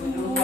안녕.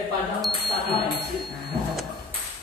daripada tak lain.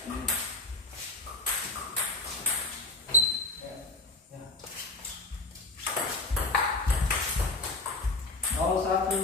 Hmm. Satu.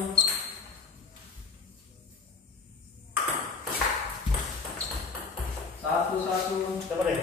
Satu satu. Coba deh.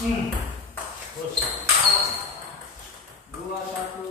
Hmm. Terus. Dua satu.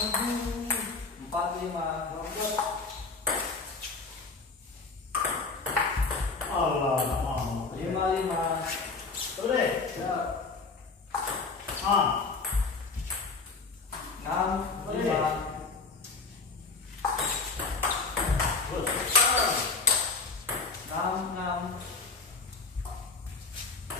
你发的吗？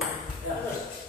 the others.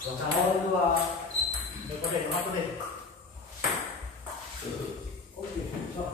Gak usah lewat dua. Deh, kode, nomor kode. Oke, so.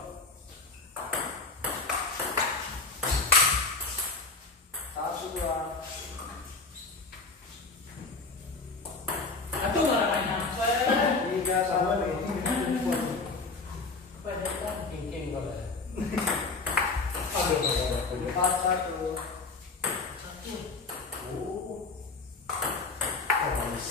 Sama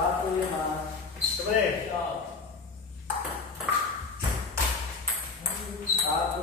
Satu lima. Satu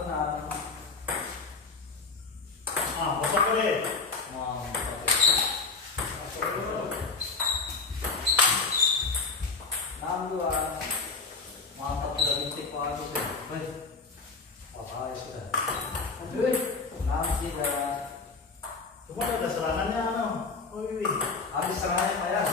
enam. Ah. Enam. Mantap sudah bintik ya. Wah, ya sudah. Cuma ada serangannya, no. Oh, iya. Habis serangannya ya.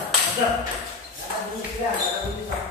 Ada bunyi ya, nggak ada bunyi. Pak.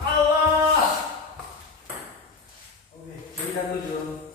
Allah. Oke. Tiga tujuh.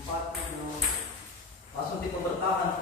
Empat tujuh. Tipe bertahan.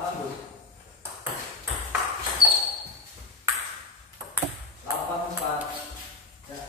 Delapan empat. Ya.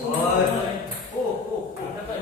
Woi. Oh, oh, oh. Ada.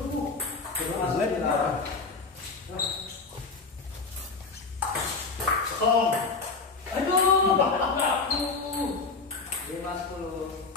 Aduh. Kosong. Aduh, aku. Lima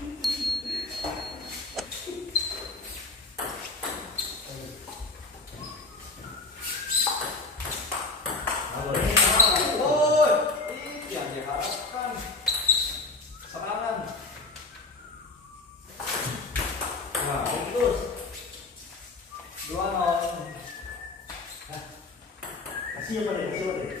Kasih apa deh? Kasih apa deh?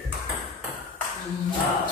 Ah,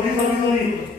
Valoriza a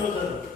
lima. betul,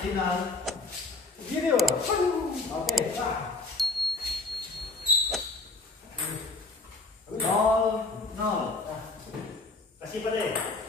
final. Vídeo. Ok, tá, não, não, no. para dentro.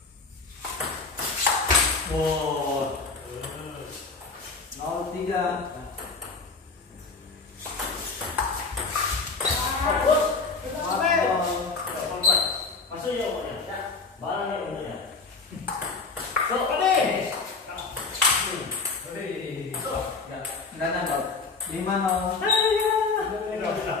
Lima no. Tidak, tidak.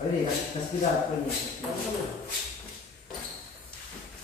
Pwede, kas kas bigat pwede.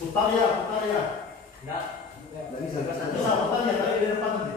Putar ya, putar ya. Enggak. Lagi sa Bisa putar ya, tapi di depan nanti.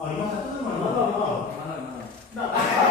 Oh, lima satu kan mana? Mana? Mana? Mana mana. Nah, depan.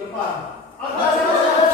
Depan. Ah, Ah, ada, ada, ada.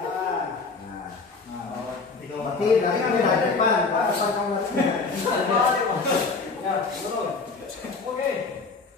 Ah. Ah. Tiga Berarti dari kan dari depan, Pak depan kamu lagi. Ya, turun. Oke. Lima naman. Oh. Enam. Apa ada? Enam nol. Nol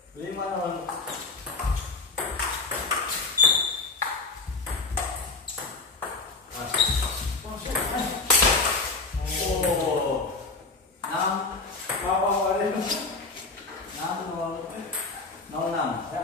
enam. Ya.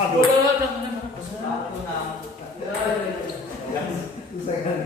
Aduh. Udah, udah, jangan, jangan. Satu enam. Susah kan.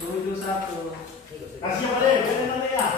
Tujuh satu. Kasih apa deh? Jangan nanti ya.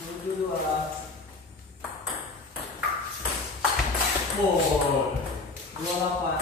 Tujuh dua. Oh. Dua delapan.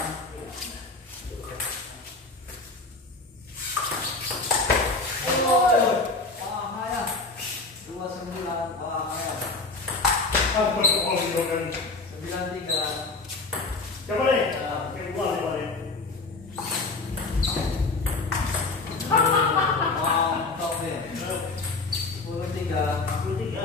Tiga.